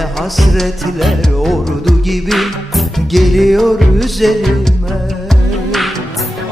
hasretler ordu gibi geliyor üzerime.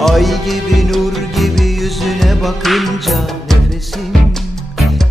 Ay gibi nur gibi yüzüne bakınca nefesim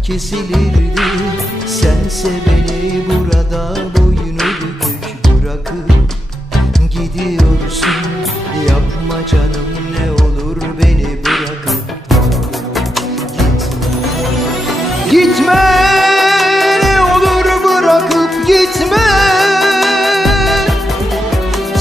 kesilirdi. Sense beni burada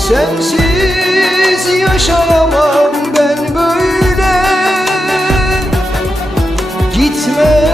Sensiz yaşayamam ben böyle. Gitme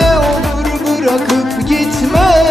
ne olur bırakıp gitme.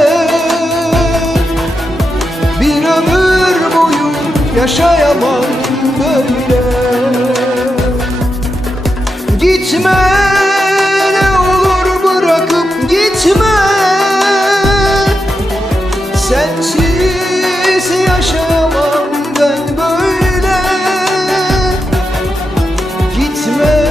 Bir ömür boyu yaşayamam böyle. Gitme ne olur bırakıp gitme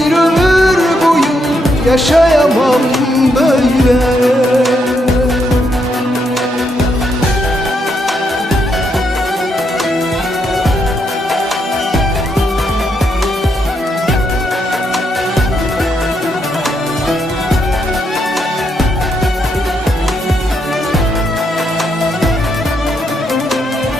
Bir ömür boyu yaşayamam böyle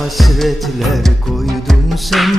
hasretler koydun sen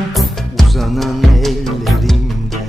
uzanan ellerimde.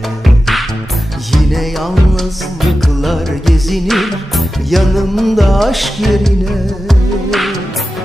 Yine yalnızlıklar gezinir yanımda aşk yerine.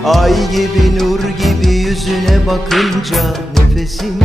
Ay gibi nur gibi yüzüne bakınca nefesim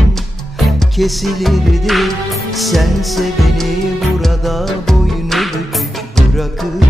kesilirdi. Sense beni burada boynu bükük bırakıp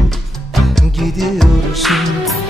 Gidiyorsun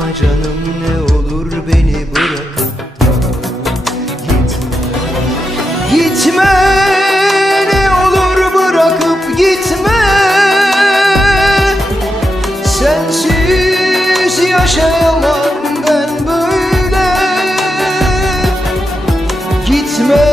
yapma canım ne olur beni bırakıp Gitme. Gitme ne olur bırakıp gitme. Sensiz yaşayamam ben böyle. Gitme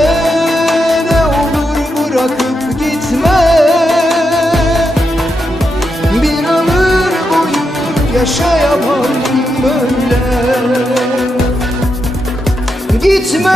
ne olur bırakıp gitme. Bir ömür boyu yaşayamam Gitme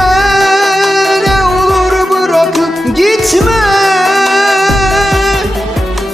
ne olur bırakıp gitme.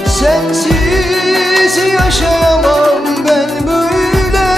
Sensiz yaşayamam ben böyle.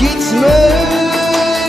Gitme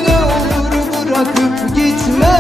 ne olur bırakıp gitme.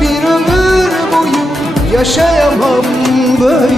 Bir ömür boyu yaşayamam böyle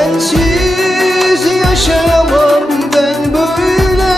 Sensiz yaşayamam ben böyle.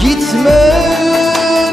Gitme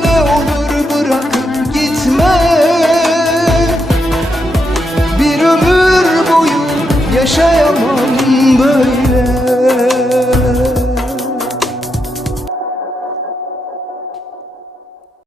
ne olur bırakıp gitme. Bir ömür boyu yaşayamam böyle